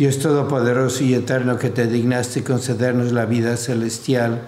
Dios Todopoderoso y Eterno que te dignaste concedernos la vida celestial,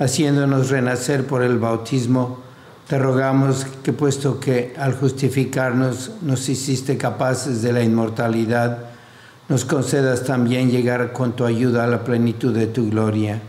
haciéndonos renacer por el bautismo, te rogamos que puesto que al justificarnos nos hiciste capaces de la inmortalidad, nos concedas también llegar con tu ayuda a la plenitud de tu gloria.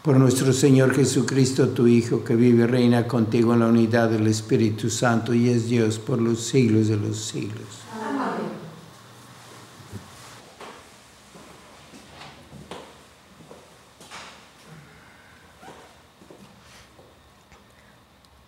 Por nuestro Señor Jesucristo, tu Hijo, que vive y reina contigo en la unidad del Espíritu Santo y es Dios por los siglos de los siglos.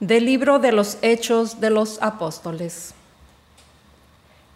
Del libro de los Hechos de los Apóstoles.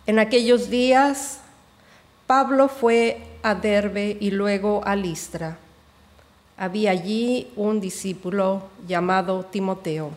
En aquellos días, Pablo fue a Derbe y luego a Listra. Había allí un discípulo llamado Timoteo,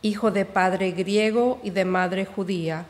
hijo de padre griego y de madre judía,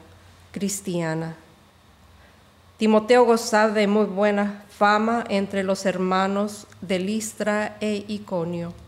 cristiana. Timoteo gozaba de muy buena fama entre los hermanos de Listra e Iconio.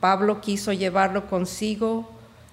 Pablo quiso llevarlo consigo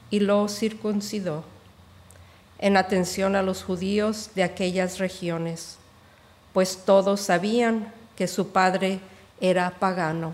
y lo circuncidó en atención a los judíos de aquellas regiones, pues todos sabían que su padre era pagano.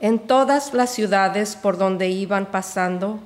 En todas las ciudades por donde iban pasando,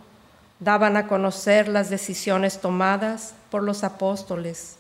daban a conocer las decisiones tomadas por los apóstoles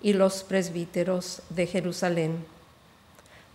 y los presbíteros de Jerusalén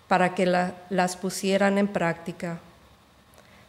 para que la- las pusieran en práctica.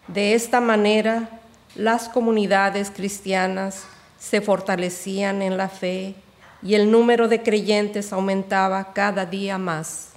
De esta manera, las comunidades cristianas se fortalecían en la fe y el número de creyentes aumentaba cada día más.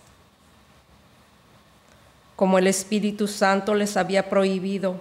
Como el Espíritu Santo les había prohibido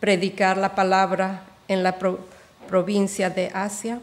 predicar la palabra en la pro- provincia de Asia,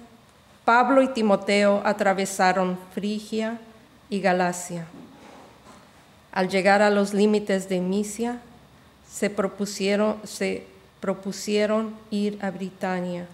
Pablo y Timoteo atravesaron Frigia y Galacia. Al llegar a los límites de Misia, se propusieron, ir a Britania,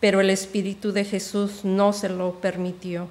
pero el Espíritu de Jesús no se lo permitió.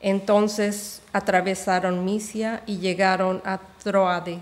Entonces atravesaron Misia y llegaron a Troade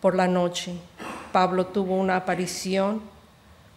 por la noche. Pablo tuvo una aparición,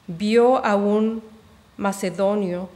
vio a un macedonio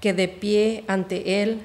que de pie ante él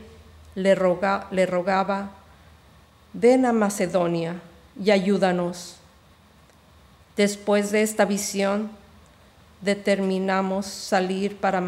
le rogaba, ven a Macedonia y ayúdanos. Después de esta visión, determinamos salir para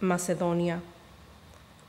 Macedonia,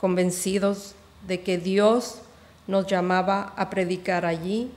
convencidos de que Dios nos llamaba a predicar allí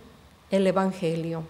el Evangelio.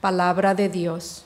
Palabra de Dios.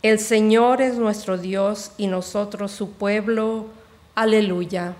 El Señor es nuestro Dios y nosotros su pueblo. Aleluya.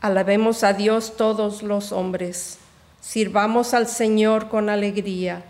Alabemos a Dios todos los hombres. Sirvamos al Señor con alegría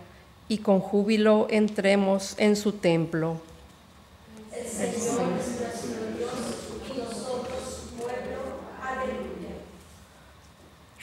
y con júbilo entremos en su templo.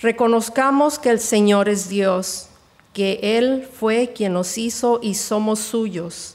Reconozcamos que el Señor es Dios, que Él fue quien nos hizo y somos suyos,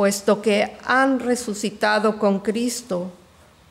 Puesto que han resucitado con Cristo,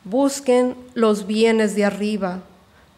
busquen los bienes de arriba,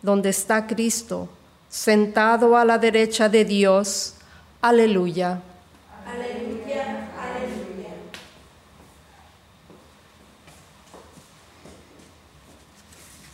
donde está Cristo, sentado a la derecha de Dios. Aleluya.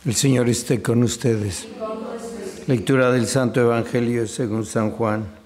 El Señor esté con ustedes. Lectura del Santo Evangelio según San Juan.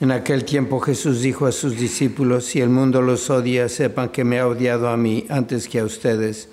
En aquel tiempo Jesús dijo a sus discípulos, si el mundo los odia, sepan que me ha odiado a mí antes que a ustedes.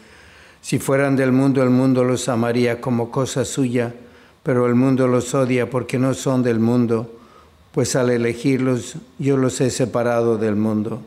Si fueran del mundo, el mundo los amaría como cosa suya, pero el mundo los odia porque no son del mundo, pues al elegirlos yo los he separado del mundo.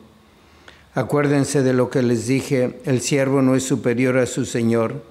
Acuérdense de lo que les dije, el siervo no es superior a su Señor.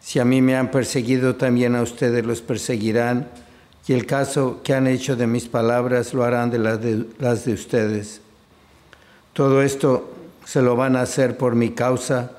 Si a mí me han perseguido, también a ustedes los perseguirán, y el caso que han hecho de mis palabras lo harán de las de, las de ustedes. Todo esto se lo van a hacer por mi causa,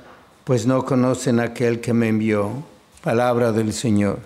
pues no conocen a aquel que me envió. Palabra del Señor.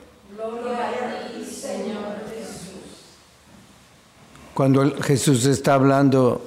Cuando Jesús está hablando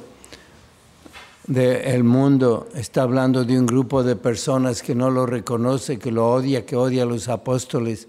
del mundo, está hablando de un grupo de personas que no lo reconoce, que lo odia, que odia a los apóstoles.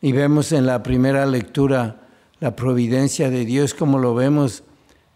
Y vemos en la primera lectura la providencia de Dios, como lo vemos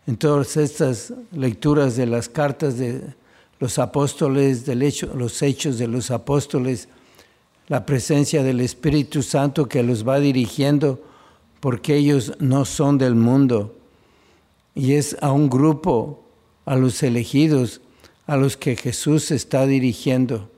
en todas estas lecturas de las cartas de los apóstoles, del los hechos de los apóstoles, la presencia del Espíritu Santo que los va dirigiendo, porque ellos no son del mundo. Y es a un grupo, a los elegidos, a los que Jesús está dirigiendo.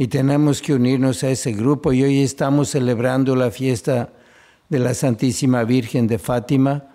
Y tenemos que unirnos a ese grupo. Y hoy estamos celebrando la fiesta de la Santísima Virgen de Fátima.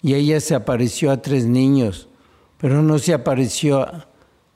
Y ella se apareció a tres niños, pero no se apareció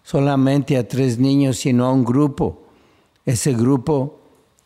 solamente a tres niños, sino a un grupo. Ese grupo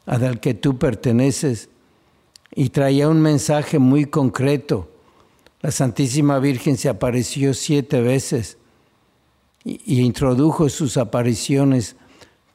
al que tú perteneces. Y traía un mensaje muy concreto. La Santísima Virgen se apareció siete veces y, y introdujo sus apariciones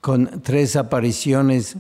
con tres apariciones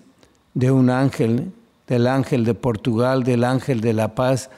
de un ángel, del ángel de Portugal, del ángel de la paz,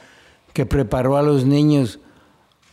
que preparó a los niños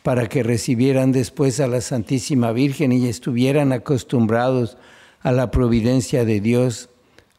para que recibieran después a la Santísima Virgen y estuvieran acostumbrados a la providencia de Dios,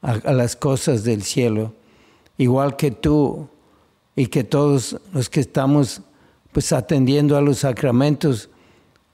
a, las cosas del cielo. Igual que tú y que todos los que estamos pues atendiendo a los sacramentos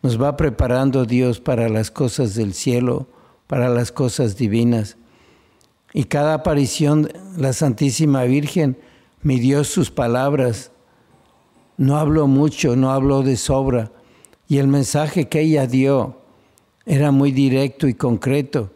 nos va preparando Dios para las cosas del cielo, para las cosas divinas. Y cada aparición, la Santísima Virgen midió sus palabras, no habló mucho, no habló de sobra, y el mensaje que ella dio era muy directo y concreto,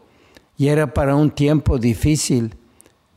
y era para un tiempo difícil,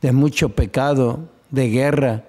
de mucho pecado, de guerra,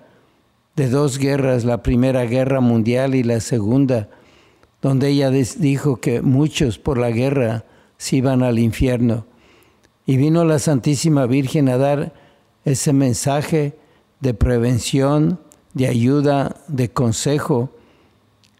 de dos guerras, la primera guerra mundial y la segunda, donde ella dijo que muchos por la guerra se iban al infierno. Y vino la Santísima Virgen a dar ese mensaje de prevención, de ayuda, de consejo,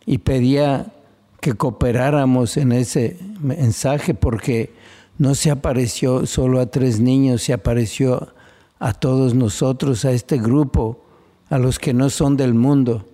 y pedía que cooperáramos en ese mensaje porque no se apareció solo a tres niños, se apareció a todos nosotros, a este grupo, a los que no son del mundo.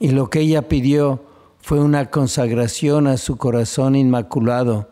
Y lo que ella pidió fue una consagración a su corazón inmaculado,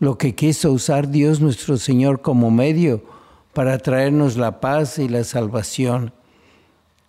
lo que quiso usar Dios nuestro Señor como medio para traernos la paz y la salvación.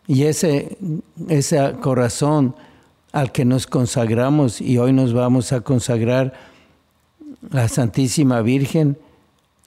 Y ese, ese corazón al que nos consagramos y hoy nos vamos a consagrar, la Santísima Virgen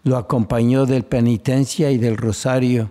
lo acompañó del penitencia y del rosario.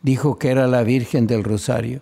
Dijo que era la Virgen del Rosario.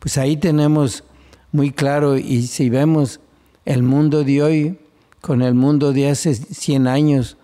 Pues ahí tenemos muy claro y si vemos el mundo de hoy con el mundo de hace 100 años,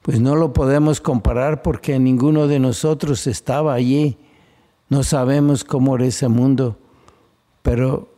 pues no lo podemos comparar porque ninguno de nosotros estaba allí. No sabemos cómo era ese mundo, pero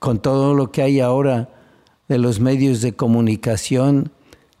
con todo lo que hay ahora de los medios de comunicación,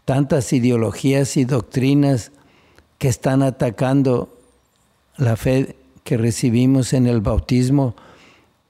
tantas ideologías y doctrinas que están atacando la fe que recibimos en el bautismo,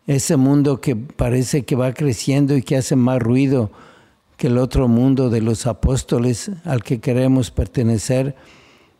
ese mundo que parece que va creciendo y que hace más ruido que el otro mundo de los apóstoles al que queremos pertenecer,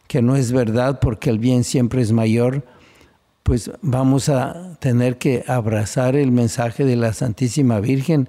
que no es verdad porque el bien siempre es mayor, pues vamos a tener que abrazar el mensaje de la Santísima Virgen,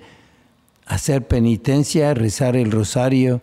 hacer penitencia, rezar el rosario,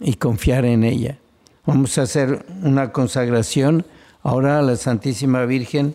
y confiar en ella. Vamos a hacer una consagración ahora a la Santísima Virgen,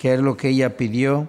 que es lo que ella pidió.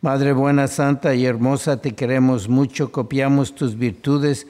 Madre buena, santa y hermosa, te queremos mucho, copiamos tus virtudes,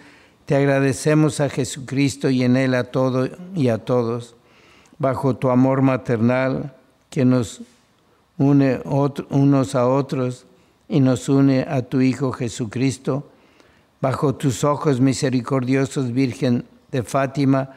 te agradecemos a Jesucristo y en Él a todo y a todos, bajo tu amor maternal que nos une unos a otros y nos une a tu Hijo Jesucristo Bajo tus ojos misericordiosos, Virgen de Fátima,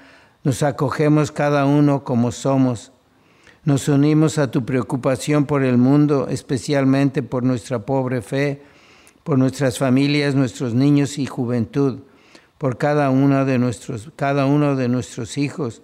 nos acogemos cada uno como somos. Nos unimos a tu preocupación por el mundo, especialmente por nuestra pobre fe, por nuestras familias, nuestros niños y juventud, por cada uno de nuestros, cada uno de nuestros hijos,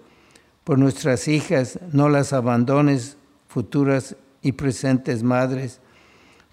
por nuestras hijas, no las abandones, futuras y presentes madres.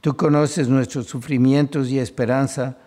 Tú conoces nuestros sufrimientos y esperanza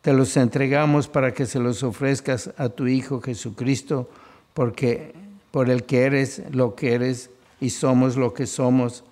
te los entregamos para que se los ofrezcas a tu Hijo Jesucristo, porque por el que eres lo que eres y somos lo que somos.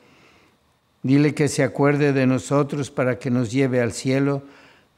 Dile que se acuerde de nosotros para que nos lleve al cielo.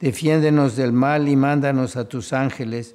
Defiéndenos del mal y mándanos a tus ángeles.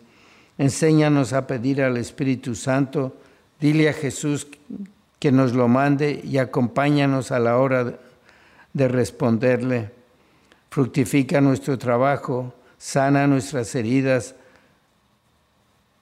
Enséñanos a pedir al Espíritu Santo. Dile a Jesús que nos lo mande y acompáñanos a la hora de responderle. Fructifica nuestro trabajo sana nuestras heridas,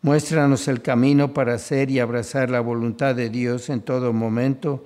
muéstranos el camino para hacer y abrazar la voluntad de Dios en todo momento,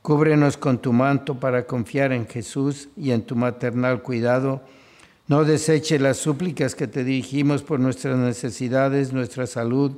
cúbrenos con tu manto para confiar en Jesús y en tu maternal cuidado, no deseche las súplicas que te dirigimos por nuestras necesidades, nuestra salud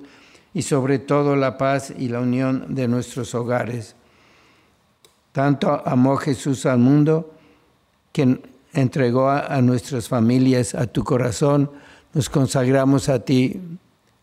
y sobre todo la paz y la unión de nuestros hogares. Tanto amó Jesús al mundo que entregó a, nuestras familias a tu corazón. Nos consagramos a ti,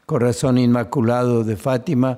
corazón inmaculado de Fátima.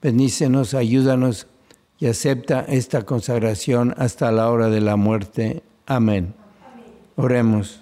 Bendícenos, ayúdanos y acepta esta consagración hasta la hora de la muerte. Amén. Oremos.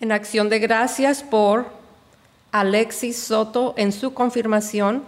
En acción de gracias por Alexis Soto en su confirmación,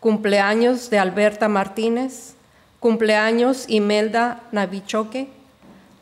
cumpleaños de Alberta Martínez, cumpleaños Imelda Navichoque,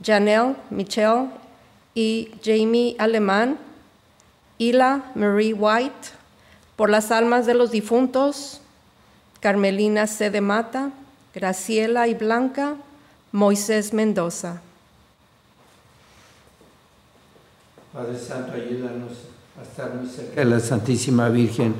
Janelle Michelle y Jamie Alemán, Ila Marie White, por las almas de los difuntos, Carmelina C. de Mata, Graciela y Blanca, Moisés Mendoza. Padre Santo, ayúdanos a estar muy cerca de la Santísima Virgen,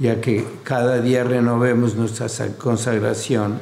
ya que cada día renovemos nuestra sa- consagración.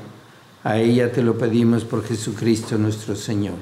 A ella te lo pedimos por Jesucristo nuestro Señor.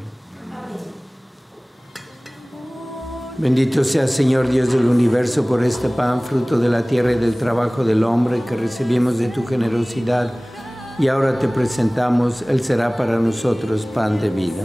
Bendito sea Señor Dios del universo por este pan, fruto de la tierra y del trabajo del hombre que recibimos de tu generosidad. Y ahora te presentamos, Él será para nosotros pan de vida.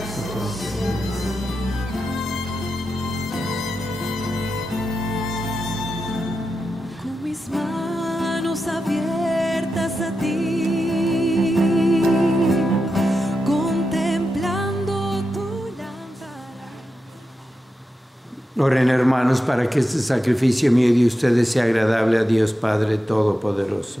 Oren hermanos para que este sacrificio mío de ustedes sea agradable a Dios Padre Todopoderoso.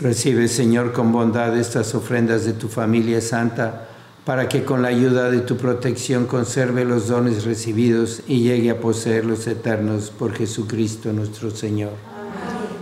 Recibe, Señor, con bondad estas ofrendas de tu familia santa, para que con la ayuda de tu protección conserve los dones recibidos y llegue a poseer los eternos por Jesucristo nuestro Señor.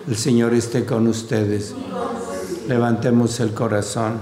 El Señor esté con ustedes. Levantemos el corazón.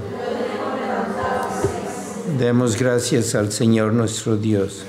Demos gracias al Señor nuestro Dios.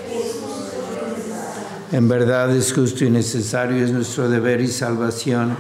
En verdad es justo y necesario, es nuestro deber y salvación.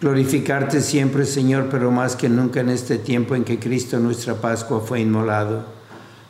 Glorificarte siempre, Señor, pero más que nunca en este tiempo en que Cristo nuestra Pascua fue inmolado,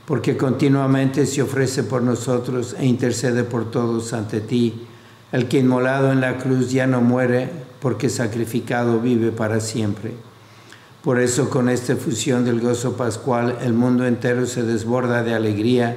porque continuamente se ofrece por nosotros e intercede por todos ante ti. El que inmolado en la cruz ya no muere, porque sacrificado vive para siempre. Por eso con esta efusión del gozo pascual el mundo entero se desborda de alegría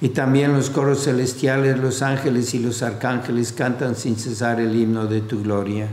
y también los coros celestiales, los ángeles y los arcángeles cantan sin cesar el himno de tu gloria.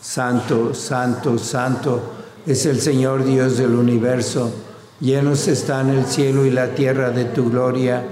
Santo, santo, santo es el Señor Dios del universo. Llenos están el cielo y la tierra de tu gloria.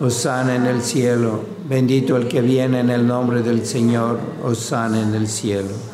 Osana en el cielo. Bendito el que viene en el nombre del Señor. Osana en el cielo.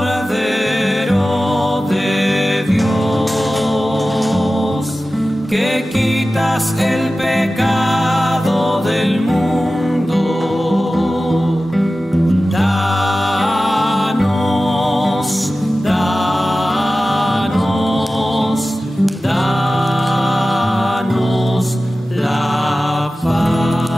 Que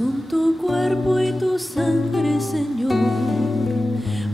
Son tu cuerpo y tu sangre, Señor,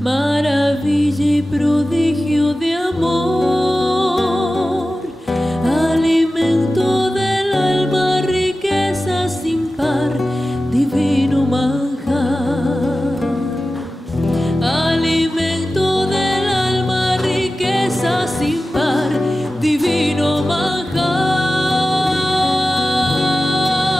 maravilla y prodigio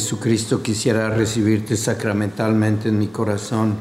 Jesucristo quisiera recibirte sacramentalmente en mi corazón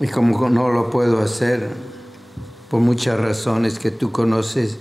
y como no lo puedo hacer por muchas razones que tú conoces,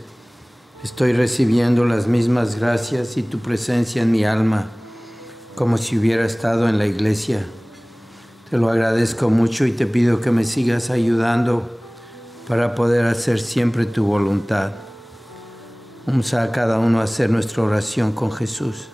estoy recibiendo las mismas gracias y tu presencia en mi alma como si hubiera estado en la iglesia. Te lo agradezco mucho y te pido que me sigas ayudando para poder hacer siempre tu voluntad. Vamos a cada uno a hacer nuestra oración con Jesús.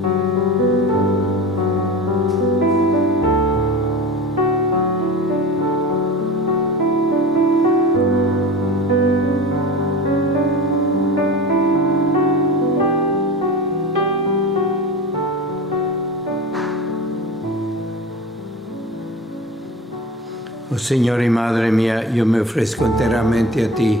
Señor y Madre mía, yo me ofrezco enteramente a ti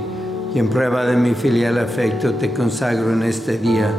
y en prueba de mi filial afecto te consagro en este día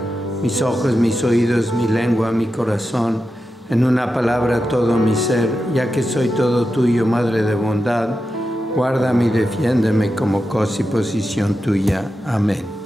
mis ojos, mis oídos, mi lengua, mi corazón, en una palabra todo mi ser, ya que soy todo tuyo, Madre de bondad, guárdame y defiéndeme como cosa y posición tuya. Amén.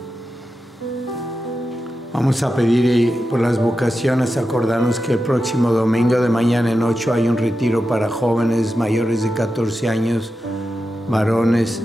Vamos a pedir por las vocaciones, acordarnos que el próximo domingo de mañana en 8 hay un retiro para jóvenes mayores de 14 años, varones,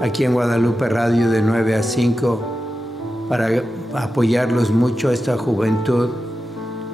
aquí en Guadalupe Radio de 9 a 5, para apoyarlos mucho a esta juventud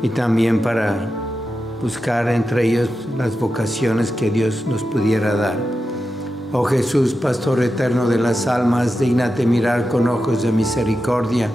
y también para buscar entre ellos las vocaciones que Dios nos pudiera dar. Oh Jesús, Pastor eterno de las almas, dignate mirar con ojos de misericordia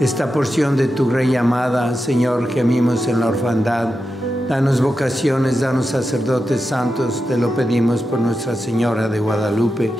esta porción de tu Rey amada, Señor, gemimos en la orfandad. Danos vocaciones, danos sacerdotes santos, te lo pedimos por Nuestra Señora de Guadalupe,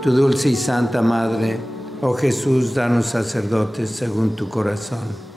tu dulce y santa Madre. Oh Jesús, danos sacerdotes según tu corazón.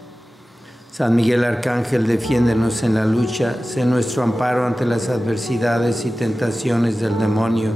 San Miguel Arcángel, defiéndenos en la lucha, sé nuestro amparo ante las adversidades y tentaciones del demonio.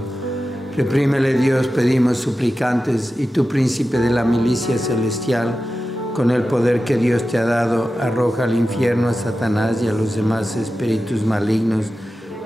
Reprímele Dios, pedimos suplicantes, y tu príncipe de la milicia celestial, con el poder que Dios te ha dado, arroja al infierno a Satanás y a los demás espíritus malignos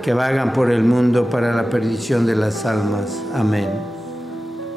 que vagan por el mundo para la perdición de las almas. Amén.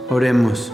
Oremos.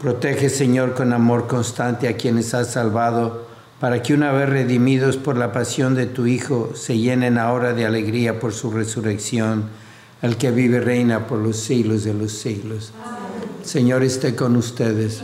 Protege, Señor, con amor constante a quienes has salvado, para que una vez redimidos por la pasión de tu Hijo, se llenen ahora de alegría por su resurrección, el que vive reina por los siglos de los siglos. Señor esté con ustedes.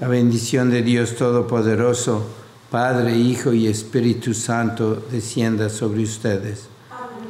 La bendición de Dios Todopoderoso, Padre, Hijo y Espíritu Santo, descienda sobre ustedes.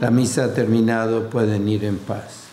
La misa ha terminado, pueden ir en paz.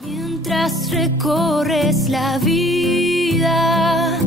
Mientras recorres la vida,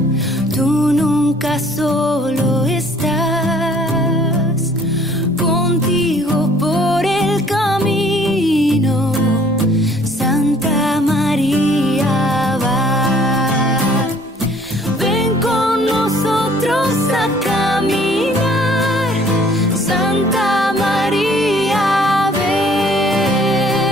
tú nunca solo estás